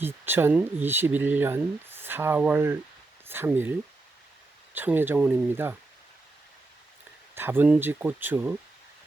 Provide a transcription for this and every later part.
2021년 4월 3일 청해정원입니다. 다분지 고추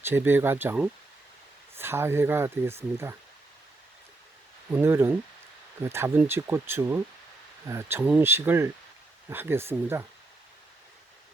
재배 과정 4회가 되겠습니다. 오늘은 그 다분지 고추 어, 정식을 하겠습니다.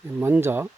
먼저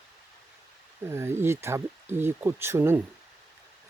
어, 이, 다, 이 고추는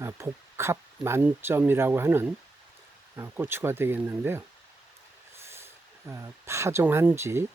어, 복합 만점이라고 하는 어, 고추가 되겠는데요. 어, 파종한 지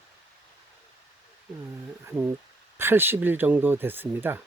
한 80일 정도 됐습니다.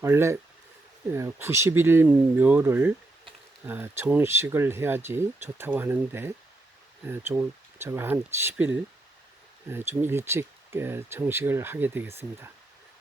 원래 90일 묘를 어, 정식을 해야지 좋다고 하는데 좀 제가 한 10일 좀 일찍 정식을 하게 되겠습니다.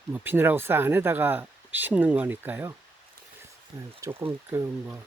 뭐 비닐하우스 안에다가 심는 거니까요. 조금 그 뭐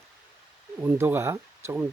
온도가 조금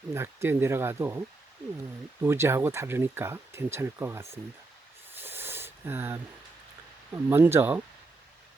낮게 내려가도 어, 노지하고 다르니까 괜찮을 것 같습니다. 아, 먼저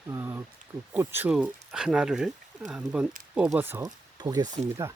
어, 그 고추 하나를 한번 뽑아서 보겠습니다.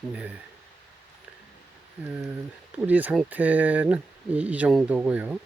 네. 어, 뿌리 상태는 이, 이 정도고요.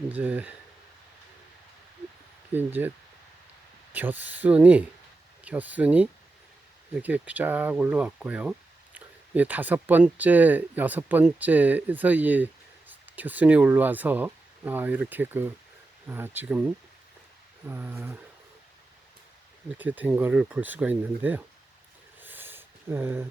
이제 이제 곁순이 곁순이 이렇게 쫙 올라왔고요. 이 다섯 번째, 여섯 번째에서 이 곁순이 올라와서 아, 이렇게 그 아, 지금 아, 이렇게 된 거를 볼 수가 있는데요. 에,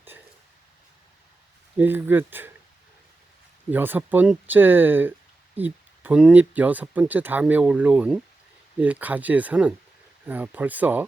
이그 여섯 번째 잎 본잎 여섯 번째 다음에 올라온 이 가지에서는 어, 벌써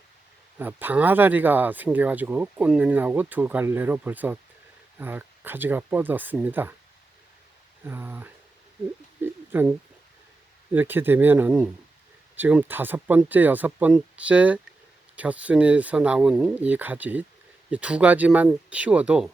어, 방아다리가 생겨가지고 꽃눈이 나고 두 갈래로 벌써 어, 가지가 뻗었습니다. 이런 이렇게 되면은 지금 다섯 번째, 여섯 번째 곁순에서 나온 이 가지 이 두 가지만 키워도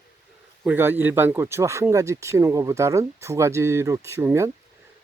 우리가 일반 고추 한 가지 키우는 것보다는 두 가지로 키우면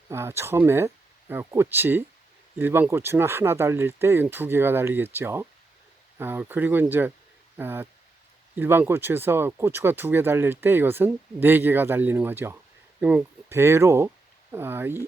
아, 처음에 어, 꽃이 일반 고추는 하나 달릴 때 이건 두 개가 달리겠죠. 아, 그리고 이제 아, 일반 고추에서 고추가 두 개 달릴 때 이것은 네 개가 달리는 거죠. 그럼 배로 아, 이,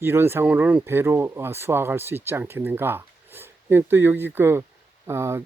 이론상으로는 배로 어, 수확할 수 있지 않겠는가. 또 여기 그 어,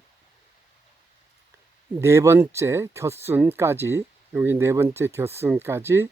네 번째 곁순까지 여기 네 번째 곁순까지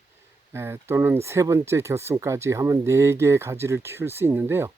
또는 세 번째 곁순까지 하면 네 개의 가지를 키울 수 있는데요.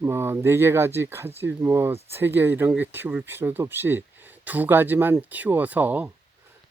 뭐 네 개 가지 가지 뭐 세 개 이런 게 키울 필요도 없이 두 가지만 키워서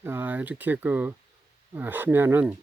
어, 이렇게 그 어, 하면은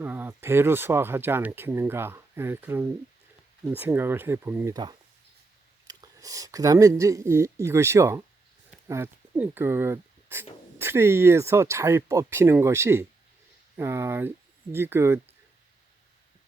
어, 배로 수확하지 않겠는가 예, 그런 생각을 해 봅니다. 그 다음에 이제 이, 이것이요, 어, 그 트레이에서 잘 뽑히는 것이 어, 이그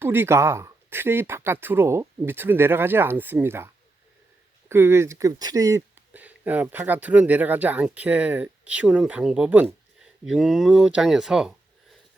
뿌리가 트레이 바깥으로 밑으로 내려가지 않습니다. 그, 그 트레이 어, 바깥으로 내려가지 않게 키우는 방법은 육묘장에서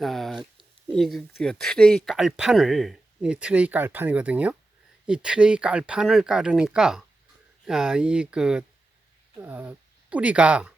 어, 이그 트레이 깔판을 이 트레이 깔판이거든요. 이 트레이 깔판을 깔으니까 아, 이그 어, 뿌리가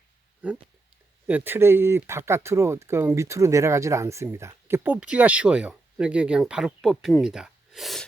트레이 바깥으로 그 밑으로 내려가질 않습니다. 뽑기가 쉬워요. 이렇게 그냥 바로 뽑힙니다.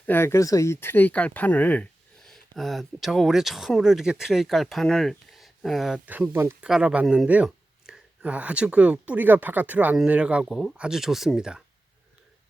예, 그래서 이 트레이 깔판을 어, 저가 올해 처음으로 이렇게 트레이 깔판을 어, 한번 깔아봤는데요. 아, 아주 그 뿌리가 바깥으로 안 내려가고 아주 좋습니다.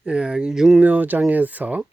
예, 육묘장에서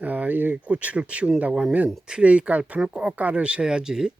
어, 이 고추를 키운다고 하면 트레이 깔판을 꼭 깔으셔야지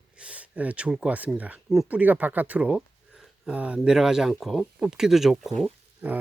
예, 좋을 것 같습니다. 그러면 뿌리가 바깥으로 내려가지 않고 뽑기도 좋고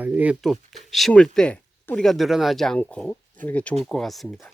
이게 또 심을 때 뿌리가 늘어나지 않고 이렇게 좋을 것 같습니다.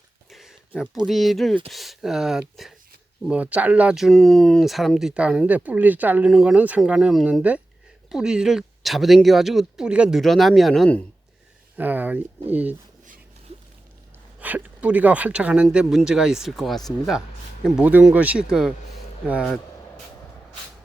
뿌리를 어, 뭐 잘라준 사람도 있다 하는데 뿌리 자르는 거는 상관이 없는데 뿌리를 잡아당겨 가지고 뿌리가 늘어나면은 어, 이 활, 뿌리가 활착하는데 문제가 있을 것 같습니다. 모든 것이 그 어,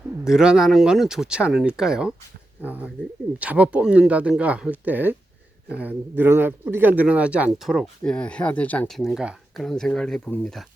늘어나는 거는 좋지 않으니까요. 어, 잡아 뽑는다든가 할때 어, 늘어나 뿌리가 늘어나지 않도록 예, 해야 되지 않겠는가 그런 생각을 해봅니다.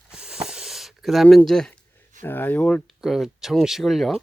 그 다음에 이제, 아, 요걸, 그 정식을요,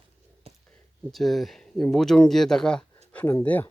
이제 이 모종기에다가 하는데요.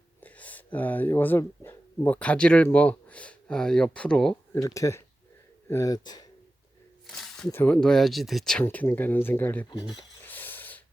아, 이것을 뭐 가지를 뭐, 아, 옆으로 이렇게, 에, 더 넣어야지 되지 않겠는가 이런 생각을 해봅니다.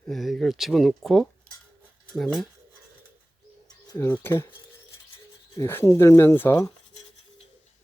에, 이걸 집어넣고, 그 다음에 이렇게 흔들면서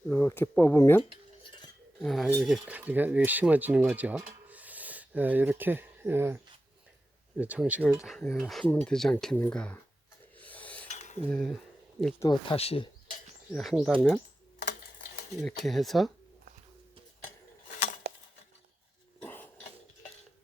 이렇게 뽑으면 아, 이게 가지가 심어지는 거죠. 에, 이렇게 에, 정식을 에, 하면 되지 않겠는가. 에, 이또 다시 한다면 이렇게 해서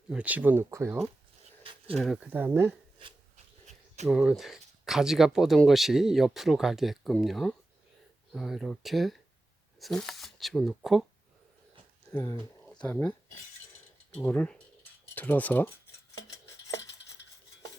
이걸 집어넣고요. 그 다음에 요 가지가 뻗은 것이 옆으로 가게끔요. 어, 이렇게 해서 집어넣고 그 다음에 이거를 들어서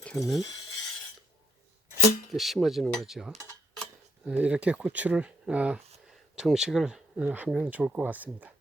이렇게 하면 이렇게 심어지는 거죠. 어, 이렇게 고추를 아, 정식을 어, 하면 좋을 것 같습니다.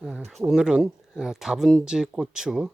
어, 오늘은 어, 다분지 고추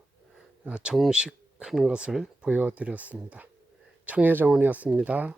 어, 정식하는 것을 보여드렸습니다. 청해정원이었습니다.